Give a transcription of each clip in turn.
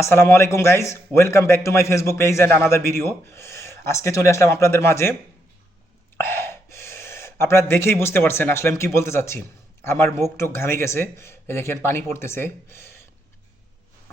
আসসালামু আলাইকুম guys welcome back to my Facebook page and another video আজকে চলে আসলাম আপনাদের মাঝে। আপনারা দেখেই বুঝতে পারছেন আসলে আমি কী বলতে চাচ্ছি। আমার মুখ টোক ঘামে গেছে। দেখেন, পানি পড়তেছে।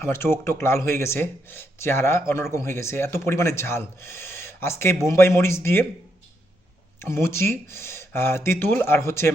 আমার চোখ টোক লাল হয়ে গেছে। চেহারা অন্যরকম হয়ে গেছে। এত পরিমাণে ঝাল। আজকে বোম্বাই মরিচ দিয়ে মুচি তেঁতুল আর হচ্ছে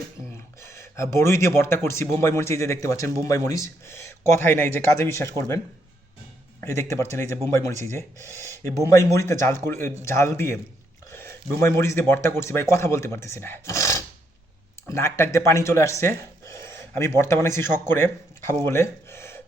বড়ই দিয়ে ভর্তা করছি। বোম্বাই মরিচ এই যে দেখতে পাচ্ছেন, বোম্বাই মরিচ। কথাই নাই যে কাজে বিশ্বাস করবেন। এই দেখতে পাচ্ছেন, এই যে বোম্বাই মরিচ, এই যে, এই বোম্বাই মরিচটা ঝাল ঝাল দিয়ে, বোম্বাই মরিচ দিয়ে ভর্তা করছি, ভাই, কথা বলতে পারতেছি না। নাক টাক দিয়ে পানি চলে আসছে। আমি ভর্তা বানাইছি শখ করে, খাব বলে।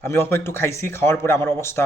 আমি অল্প একটু খাইছি, খাওয়ার পরে আমার অবস্থা,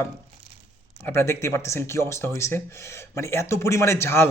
আপনারা দেখতেই পারতেছেন কী অবস্থা হয়েছে। মানে এত পরিমাণে ঝাল।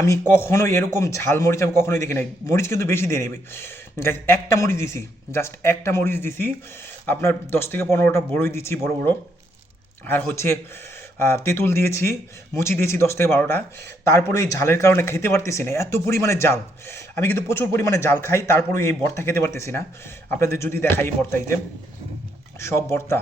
আমি কখনো এরকম ঝাল মরিচ আমি কখনোই দেখি নাই। মরিচ কিন্তু বেশি দিয়ে নেবে একটা মরিচ দিছি জাস্ট একটা মরিচ দিছি। আপনার দশ থেকে পনেরোটা বড়ই দিচ্ছি বড় বড়। আর হচ্ছে তেঁতুল দিয়েছি, মুচি দিয়েছি দশ থেকে বারোটা। তারপরে এই ঝালের কারণে খেতে পারতেছি না, এত পরিমাণে জাল আমি কিন্তু প্রচুর পরিমাণে জাল খাই, তারপরে এই বর্তা খেতে পারতেছি না। আপনাদের যদি দেখাই এই এই যে, সব বর্তা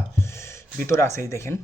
ভিতরে আছে, এই দেখেন।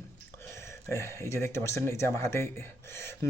এই যে দেখতে পাচ্ছেন, এই যে আমার হাতে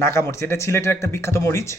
নাগা মরিচ এটা সিলেটের একটা বিখ্যাত মরিচ।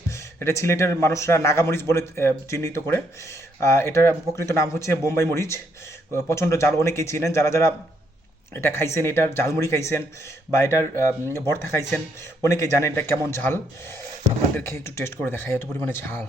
এটা সিলেটের মানুষরা নাগা মরিচ বলে চিহ্নিত করে। এটার প্রকৃত নাম হচ্ছে বোম্বাই মরিচ। প্রচণ্ড জাল অনেকেই চিনেন। যারা যারা এটা খাইছেন এটার ঝালমুড়ি খাইছেন বা এটার ভর্তা খাইছেন, অনেকে জানেন এটা কেমন ঝাল। আপনাদেরকে একটু টেস্ট করে দেখাই, এত পরিমাণে ঝাল।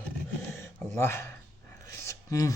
আল্লাহ। হুম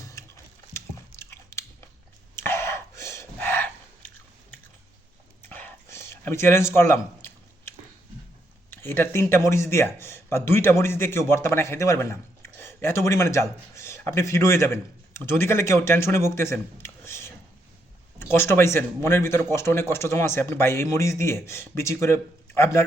আমি চ্যালেঞ্জ করলাম, এটা তিনটা মরিচ দিয়া বা দুইটা মরিচ দিয়ে কেউ বর্তমানে খেতে পারবেন না। এত পরিমাণে জাল আপনি ফিড হয়ে যাবেন। যদি কালে কেউ টেনশনে ভুগতেছেন কষ্ট পাইছেন, মনের ভিতরে কষ্ট, অনেক কষ্ট জমা আছে, আপনি ভাই এই মরিচ দিয়ে বিচি করে আপনার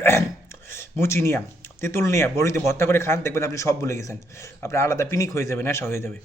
মুচি নিয়া, তেঁতুল নিয়ে বড়িতে ভর্তা করে খান, দেখবেন আপনি সব ভুলে গেছেন। আপনার আলাদা পিনিক হয়ে যাবে, নেশা হয়ে যাবে।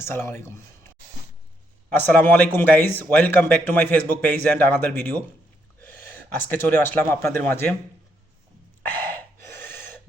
আসসালামু আলাইকুম। আসসালামু আলাইকুম guys welcome back to my Facebook page and another video আজকে চলে আসলাম আপনাদের মাঝে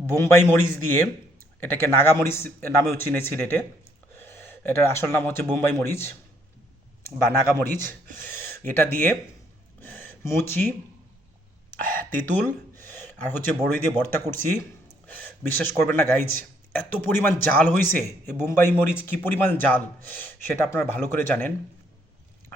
বোম্বাই মরিচ দিয়ে, এটাকে নাগা মরিচ নামেও চিনে সিলেটে। এটার আসল নাম হচ্ছে বোম্বাই মরিচ। বা নাগামরিচ, এটা দিয়ে মুচি, তেঁতুল আর হচ্ছে বড়ই দিয়ে ভর্তা করছি। বিশ্বাস করবেন না গাইজ এত পরিমাণ জাল হয়েছে এই বোম্বাই মরিচ কী পরিমাণ জাল, সেটা আপনারা ভালো করে জানেন।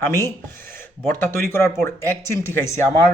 আমি ভর্তা তৈরি করার পর এক চিমটি খাইছি, আমার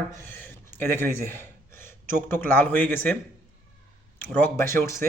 এ দেখেন এই যে, চোখ টোক লাল হয়ে গেছে রক ভেসে উঠছে,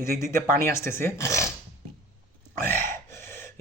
এই যে দিক দিয়ে পানি আসতেছে।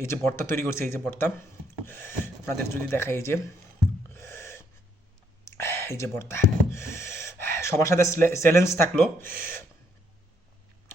এই যে ভর্তা তৈরি করছে, এই যে ভর্তা। আপনাদের যদি দেখাই এই যে এই যে ভর্তা সবার সাথে চ্যালেঞ্জ থাকল।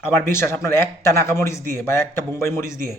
আমার বিশ্বাস আপনার একটা নাকামরিচ দিয়ে বা একটা বোম্বাই মরিচ দিয়ে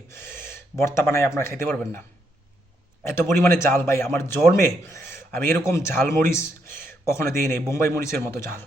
ভর্তা বানায় আপনারা খেতে পারবেন না। এত পরিমাণে জাল ভাই, আমার জন্মে আমি এরকম ঝাল মরিচ কখনো দিই নেই, বোম্বাই মরিচের মতো ঝাল।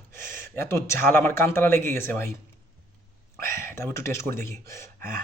এত ঝাল আমার কান্তালা লেগে গেছে ভাই। তা আমি একটু টেস্ট করে দেখি। হ্যাঁ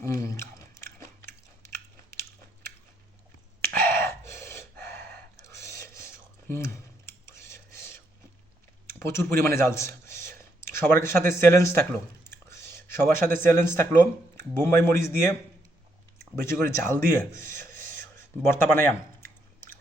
উম। হুম। প্রচুর পরিমাণে জালস সবার সাথে চ্যালেঞ্জ থাকল। সবার সাথে চ্যালেঞ্জ থাকল বোম্বাই মরিচ দিয়ে, বেশি করে জাল দিয়ে ভর্তা বানাইয়াম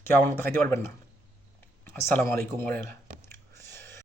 কেউ আমার মতো খাইতে পারবেন না। আসসালামু আলাইকুম ওরা